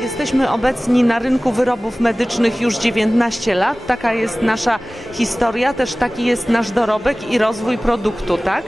Jesteśmy obecni na rynku wyrobów medycznych już 19 lat. Taka jest nasza historia, też taki jest nasz dorobek i rozwój produktu, tak?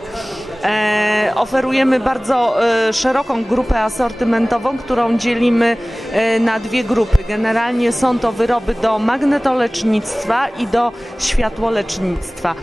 E, oferujemy bardzo e, szeroką grupę asortymentową, którą dzielimy e, na dwie grupy. Generalnie są to wyroby do magnetolecznictwa i do światłolecznictwa.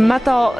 Ma to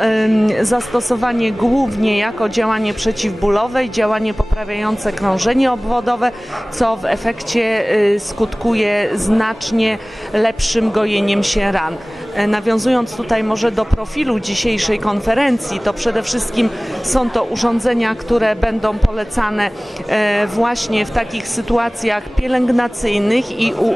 zastosowanie głównie jako działanie przeciwbólowe i działanie poprawiające krążenie obwodowe, co w efekcie y, skutkuje znacznie lepszym gojeniem się ran. E, Nawiązując tutaj może do profilu dzisiejszej konferencji, to przede wszystkim są to urządzenia, które będą polecane e, właśnie w takich sytuacjach pielęgnacyjnych i u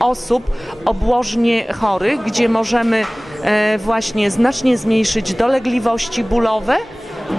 osób obłożnie chorych, gdzie możemy właśnie znacznie zmniejszyć dolegliwości bólowe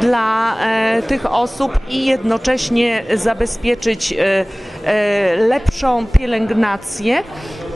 dla e, tych osób i jednocześnie zabezpieczyć e, e, lepszą pielęgnację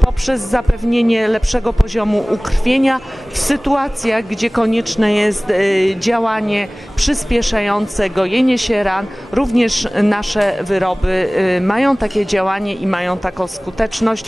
poprzez zapewnienie lepszego poziomu ukrwienia w sytuacjach, gdzie konieczne jest e, działanie przyspieszające gojenie się ran. Również nasze wyroby e, mają takie działanie i mają taką skuteczność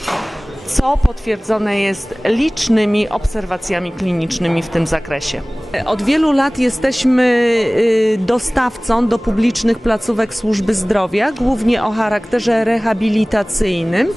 co potwierdzone jest licznymi obserwacjami klinicznymi w tym zakresie. Od wielu lat jesteśmy y, dostawcą do publicznych placówek służby zdrowia, głównie o charakterze rehabilitacyjnym,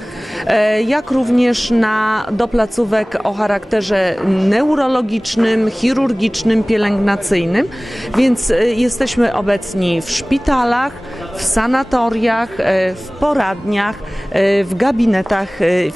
e, jak również na, do placówek o charakterze neurologicznym, chirurgicznym, pielęgnacyjnym, więc y, jesteśmy obecni w szpitalach, w sanatoriach, e, w poradniach, e, w gabinetach e,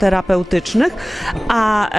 fizykoterapeutycznych, a e,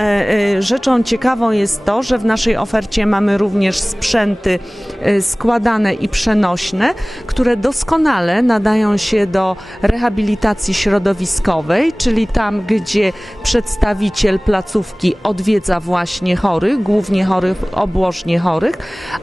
e, rzeczą ciekawą jest to, że w naszej ofercie mamy również sprzęty e, składane i przenośne, które doskonale nadają się do rehabilitacji środowiskowej, czyli tam, gdzie przedstawiciel placówki odwiedza właśnie chorych, głównie chorych, obłożnie chorych,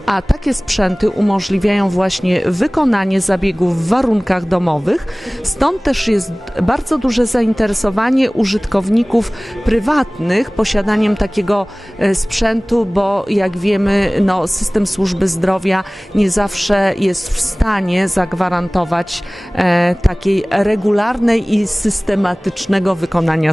a takie sprzęty umożliwiają właśnie wykonanie zabiegów w warunkach domowych. Stąd też jest bardzo duże zainteresowanie użytkowników prywatnych posiadaniem takiego e, sprzętu, bo jak wiemy, no, system służby zdrowia nie zawsze jest w stanie zagwarantować e, takiej regularnej i systematycznego wykonania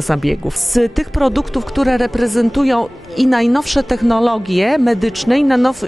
zabiegów. Z tych produktów, które reprezentują i najnowsze technologie medyczne,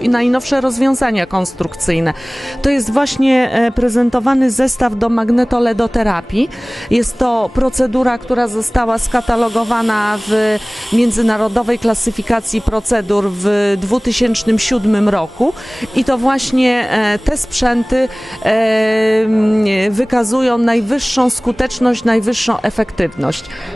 i najnowsze rozwiązania konstrukcyjne. To jest właśnie e, prezentowany zestaw do magnetoledoterapii. Jest to procedura, która została skatalogowana w międzynarodowej klasyfikacji procedur w 2007 roku i to właśnie e, te sprzęty e, wykazują najwyższą skuteczność, najwyższą efektywność.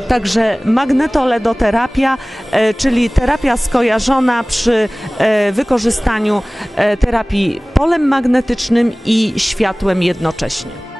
Także magnetoledoterapia, czyli terapia skojarzona przy e, wykorzystaniu e, terapii polem magnetycznym i światłem jednocześnie.